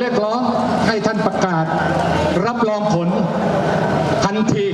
เรียกร้องให้ท่านประกาศ รับรองผลทันที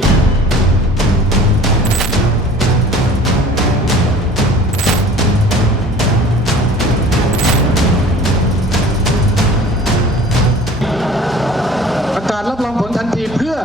ประกาศรับรองผลทันทีเพื่อ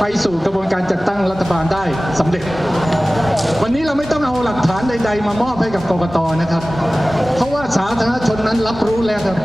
ไปสู่กระบวนการจัดตั้งรัฐบาลได้สำเร็จ วันนี้เราไม่ต้องเอาหลักฐานใด ๆ มามอบให้กับกรกตนะครับ เพราะว่าสาธารณชนนั้นรับรู้แล้วครับ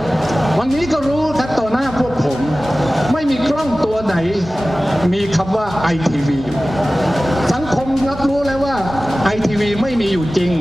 วันนี้ก็รู้ทัดต่อหน้าพวกผม ไม่มีกล้องตัว ไหนมีคำว่าไอทีวีอยู่ สังคมรับรู้แล้วว่าไอทีวีไม่มีอยู่จริง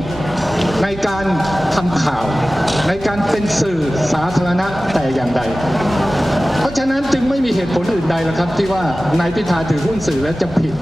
ในการทำข่าว ในการเป็นสื่อสาธารณะแต่อย่างใด เพราะฉะนั้นจึงไม่มีเหตุผลอื่นใดแล้วครับ ที่ว่านายพิธาถือหุ้นสื่อแล้วจะผิด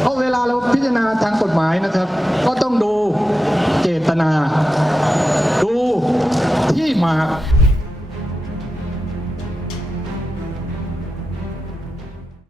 เพราะเวลาเราพิจารณาทางกฎหมายนะครับ ก็ต้องดูเจตนา ดูที่มา